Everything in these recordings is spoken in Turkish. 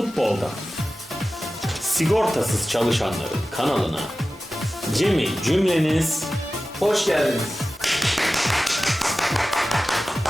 futbolda sigortasız çalışanların kanalına Cem'i cümleniz Hoş geldiniz.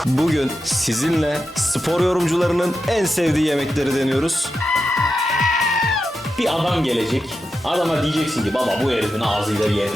Bugün sizinle spor yorumcularının en sevdiği yemekleri deniyoruz. bir adam gelecek. Adama diyeceksin ki baba bu herifin ağzıyla yenir.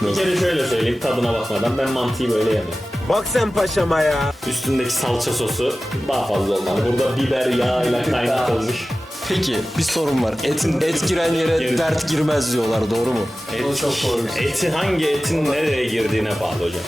Bir kere şöyle söyleyeyim tadına bakmadan ben mantıyı böyle yemem. Bak sen paşama ya. Üstündeki salça sosu daha fazla olmalı. Burada biber yağıyla kaynatılmış. Peki bir sorun var. Etin et giren yere dert girmez diyorlar doğru mu? Et, çok doğru. Eti hangi etin nereye girdiğine bağlı hocam.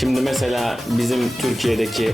Şimdi mesela bizim Türkiye'deki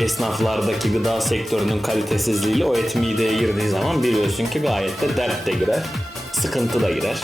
esnaflardaki gıda sektörünün kalitesizliğiyle o et mideye girdiği zaman biliyorsun ki gayet de dert de girer. Sıkıntı da girer.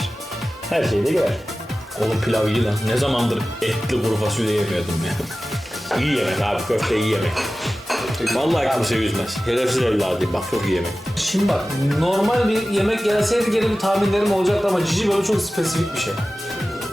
Her şey de girer. Oğlum pilav iyi lan. Ne zamandır etli kuru fasulye yemiyordum ya. iyi yemek abi köfte iyi yemek. Vallahi kimse üzmez. Hedefsiz evladıyım bak çok iyi yemek. Şimdi bak normal bir yemek gelseydi gene bir tahminlerim olacaktı ama cici böyle çok spesifik bir şey.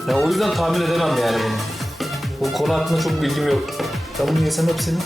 Ya o yüzden tahmin edemem yani bunu. Bu konu hakkında çok bilgim yok. Ben bunu yesem hepsini.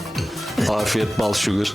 Afiyet bal sugar.